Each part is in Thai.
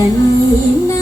และมีน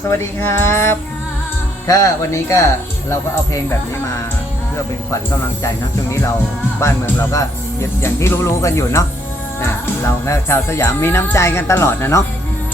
สวัสดีครับก็วันนี้ก็เราก็เอาเพลงแบบนี้มา เพื่อเป็นขวัญกำลังใจนะช่วงนี้เราบ้านเมืองเราก็อย่างอย่างที่รู้ๆกันอยู่เนาะนะเราก็ชาวสยามมีน้ำใจกันตลอดนะเนาะ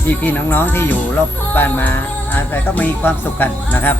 พี่พี่ๆน้องๆที่อยู่รอบบ้านมาอาแต่ก็มีความสุขกันนะครับ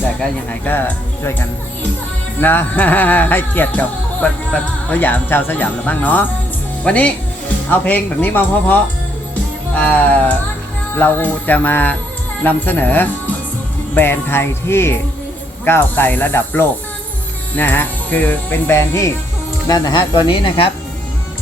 แต่ก็ยังไงก็ช่วยกันนะให้เกียรติกับสยามชาวสยามเราบ้างเนาะวันนี้เอาเพลงแบบนี้มาเพราะๆเราจะมา นำเสนอแบรนด์ไทยที่ก้าวไกลระดับโลกนะฮะคือเป็นแบรนด์ที่นั่นนะฮะตัวนี้นะครับ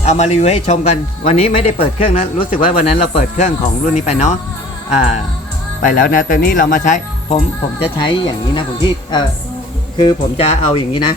เอามารีวิวให้ชมกันวันนี้ไม่ได้เปิดเครื่องนะรู้สึกว่าวันนั้นเราเปิดเครื่องของรุ่นนี้ไปเนาะอ่าไปแล้วนะตัวนี้เรามาใช้ผมผมจะใช้อย่างนี้นะผมที่เออคือผมจะเอาอย่างนี้นะ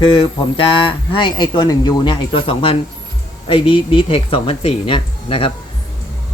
คือผมจะให้ไอตัว 1 U เนี่ยไอตัว 2000ไอดีดีเทค2004เนี่ยนะครับ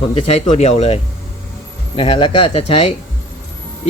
ผมจะใช้ตัวเดียวเลย นะฮะแล้วก็จะใช้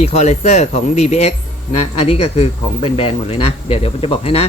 Equalizer ของ DBX นะ อันนี้ก็คือของแบรนด์หมดเลยนะ เดี๋ยวเดี๋ยวผมจะบอกให้นะ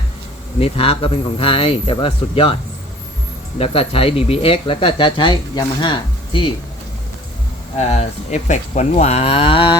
นิทาร์ก็เป็นของไทย แต่ว่าสุดยอด แล้วก็ใช้ DBX แล้วก็จะใช้ Yamaha ที่เอ่อเอฟเฟกต์หวา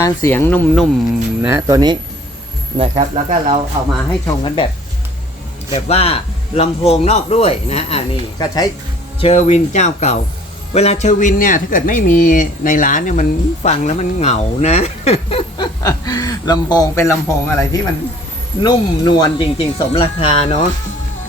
นเสียงนุ่มๆนะตัวนี้นะครับ แล้วก็เราเอามาให้ชมกันแบบ แบบว่าลำโพงนอกด้วยนะอ่านี่ก็ใช้เชอร์วินเจ้าเก่า เวลาเชอร์วินเนี่ย ถ้าเกิดไม่มีในร้านเนี่ยมันฟังแล้วมันเหงานะลำโพงเป็นลำโพงอะไรที่มันนุ่มนวลจริง ๆ สมราคาเนาะ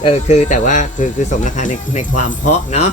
เออคือแต่ว่าคือคือสมราคาในในความเพาะเนาะ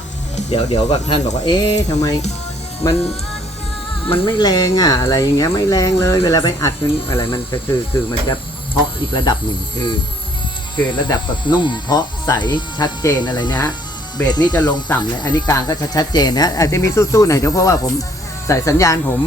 เดี๋ยวเดี๋ยวบางท่านบอกว่า เอ๊ะทำไมมันมันไม่แรงอะ อะไรอย่างเงี้ยไม่แรงเลย เวลาไปอัดมันอะไรมันก็คือคือมันจะเพาะอีกระดับหนึ่งคือ คือระดับแบบนุ่มเพาะใสชัดเจนอะไรนะฮะ เบสนี่จะลงต่ำเลย อันนี้กลางก็ชัดเจนนะอาจจะมีสู้ๆหน่อยเดี๋ยวเพราะว่าผมใส่สัญญาณผม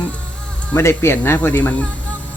ไม่ได้เปลี่ยนนะพอดีมัน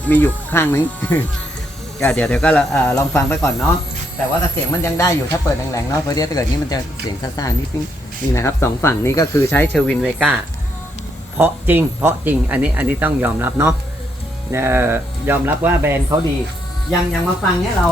มีอยู่ข้างนึงก็เดี๋ยวเดี๋ยวก็ลองฟังไปก่อนเนาะแต่ว่าเสียงมันยังได้อยู่ถ้าเปิดแรงๆเนาะเพราะเดี๋ยวถ้าเกิดนี้มันจะเสียงซ่าๆนิดนึงนี่นะครับสองฝั่งนี้ก็คือใช้เชอร์วินเวก้าเพราะจริง เพราะจริงอันนี้อันนี้ต้องยอมรับเนาะยอมรับว่าแบรนด์เขาดียังยังมาฟังเนี้ยเรา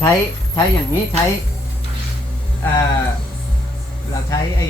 ใช้ใช้อย่างนี้ใช้ เอ่อเราใช้ไอ้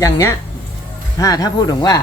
อย่างเนี้ย ถ้าถ้าพูดถึงว่า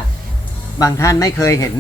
บางท่านไม่เคยเห็น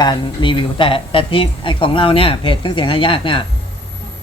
การรีวิวแต่แต่ที่ไอ้ของเราเนี่ยเพจเครื่องเสียงหายากเนี่ย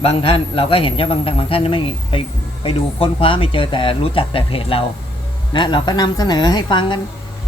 บางท่านเราก็เห็นใช่บางท่านบางท่านไม่ไปไปดูค้นคว้าไม่เจอแต่รู้จักแต่เพจเรานะเราก็นำเสนอให้ฟังกัน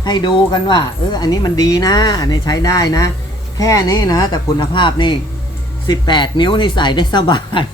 ให้ดูกันว่าเอออันนี้มันดีนะ อันนี้ใช้ได้นะ แค่นี้นะแต่คุณภาพนี่ 18 นิ้วนี่ใส่ได้สบาย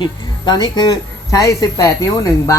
ตอนนี้คือ ใช้ 18 นิ้ว 1 ใบ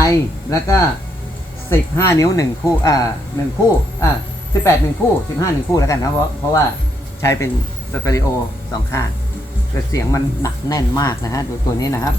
แล้วก็ 15 นิ้ว 1 คู่อ่า1คู่อ่า18 1 คู่ 15 1 คู่แล้วกันนะเพราะเพราะว่าใช้เป็นสเตอริโอสองข้างแต่เสียงมันหนักแน่นมากนะฮะดูตัวนี้นะครับ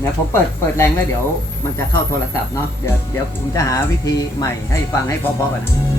เดี๋ยวผมเปิดเปิดแรงแล้วเดี๋ยวมันจะเข้าโทรศัพท์เนาะเดี๋ยวเดี๋ยวผมจะหาวิธีใหม่ให้ฟังให้เพอๆกันนะ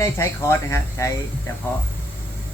ได้ใช้คอร์สนะฮะใช้เฉพาะ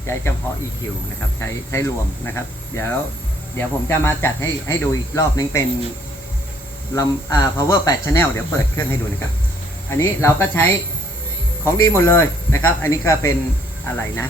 ใช้เฉพาะ EQ นะครับ ใช้ใช้รวมนะครับ เดี๋ยว เดี๋ยวผมจะมาจัดให้ให้ดูอีกรอบนึงเป็นลำอ่า power 8 channel เดี๋ยวเปิดเครื่องให้ดูนะครับ อันนี้เราก็ใช้ของดีหมดเลยนะครับ อันนี้ก็เป็นอะไรนะ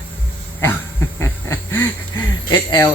SL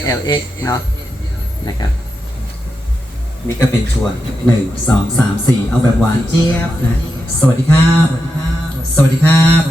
SLX เนาะนะครับนี่ก็เป็นชวนหนึ่งสองสามสี่เอาแบบหวานเจี๊ยบนะ สวัสดีครับ สวัสดีครับ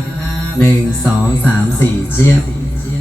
หนึ่งสองสามสี่เจี๊ยบ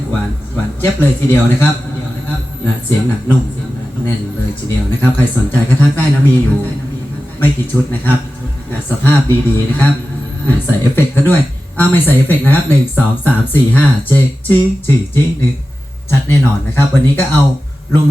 หวานหวานเจี๊ยบเลยทีเดียวนะครับนะเสียงหนักนุ่มแน่นเลยทีเดียวนะครับ ใครสนใจก็ทักได้นะมีอยู่ไม่กี่ชุดนะครับนะสภาพดีๆนะครับนะใส่เอฟเฟกต์ก็ด้วยอ้าไม่ใส่เอฟเฟกต์นะครับหนึ่งสองสามสี่ห้าเจ๊จี้จี้จี้หนึ่งชัดแน่นอนนะครับ วันนี้ก็เอา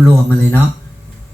รวมๆมาเลยเนาะ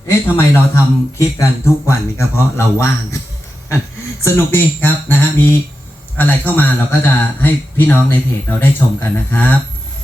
เอ๊ะทำไมเราทำคลิปกันทุกวันนี่ก็เพราะเราว่าง สนุกดีครับนะฮะมี อะไรเข้ามาเราก็จะให้พี่น้องในเพจเราได้ชมกันนะครับ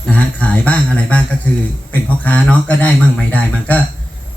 นะฮะขายบ้างอะไรบ้างก็คือ เป็นพ่อค้าเนาะก็ได้มั่งไม่ได้มันก็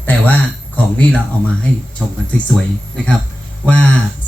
แต่ว่าของนี่เราเอามาให้ชมกันสวยๆนะครับ ว่า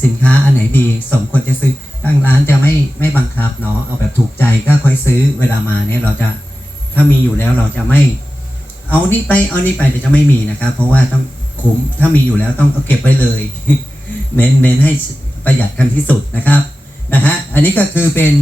สินค้าอันไหนดีสมควรจะซื้อทางร้านจะไม่ไม่บังคับเนาะเอาแบบถูกใจก็ค่อยซื้อเวลามาเนี่ยเราจะถ้ามีอยู่แล้วเราจะไม่ เอานี่ไปเอานี่ไปเดี๋ยวจะไม่มีนะครับ เพราะว่าต้องคุ้มถ้ามีอยู่แล้วต้องเอาเก็บไว้เลย เน้นเน้นให้ประหยัดกันที่สุดนะครับ นะฮะ อันนี้ก็คือเป็น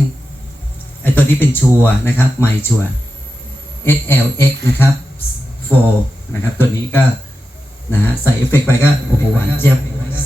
ไอตัวที่เป็นชัวนะครับไมชัว SLX นะครับ 4 นะครับ ตัวนี้ก็นะฮะใส่เอฟเฟกต์ไปก็โอ้โหหวานเจี๊ยบ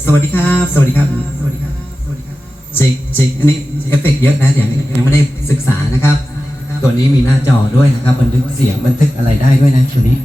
สวัสดีครับ สวัสดีครับสวัสดีครับสวัสดีครับจิกจิกอันนี้เอฟเฟกต์เยอะนะอย่างยังไม่ได้ศึกษานะครับ ตัวนี้มีหน้าจอด้วยนะครับ บันทึกเสียงบันทึกอะไรได้ด้วยนะตัวนี้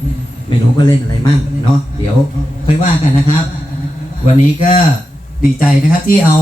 ไม่รู้ว่าเล่นอะไรมั่งเนาะเดี๋ยวค่อยว่ากันนะครับ วันนี้ก็ดีใจนะครับที่เอา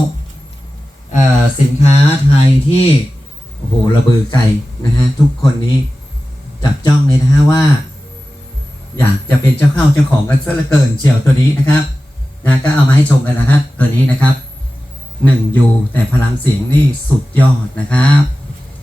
สินค้าไทยที่โอ้โหระเบือไก่นะฮะทุกคนนี้จับจ้องเลยนะฮะว่า อยากจะเป็นเจ้าเข้าเจ้าของกันซะเหลือเกินเชียวตัวนี้นะครับนะก็เอามาให้ชมกันนะครับตัวนี้นะครับหนึ่งยูแต่พลังเสียงนี่สุดยอดนะครับ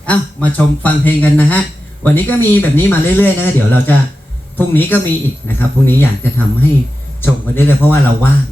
อ้ามาชมฟังเพลงกันนะฮะวันนี้ก็มีแบบนี้มาเรื่อยๆนะเดี๋ยวเราจะพรุ่งนี้ก็มีอีกนะครับพรุ่งนี้อยากจะทำให้ชมกันได้เลยๆเพราะว่าเราว่าง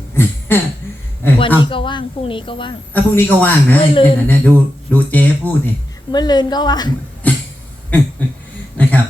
เออวันเอ้านี้ก็ว่าง พรุ่งนี้ก็ว่างอะพรุ่งนี้ก็ว่างนะไม่ลืมเนี่ยเนี่ยดูดูเจ๊พูดนี่ เมื่อลืนก็ว่าง นะครับ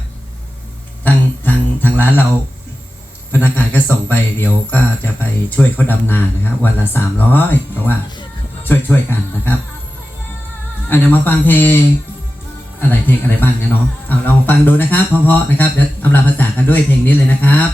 ทางทางทางร้านเราพนักงานก็ส่งไปเดี๋ยวก็จะไปช่วยเขาดำนานะครับ วันละสามร้อยเพราะว่าช่วยช่วยกันนะครับอันเดี๋ยวมาฟังเพลง อะไรเพลงอะไรบ้างนะเนาะเอาลองฟังดูนะครับเพราะๆนะครับเดี๋ยวอำลาภาษากันด้วยเพลงนี้เลยนะครับ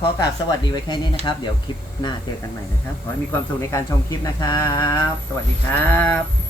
ขอกราบสวัสดีไว้แค่นี้นะครับ เดี๋ยวคลิปหน้าเจอกันใหม่นะครับ ขอให้มีความสุขในการชมคลิปนะครับ สวัสดีครับ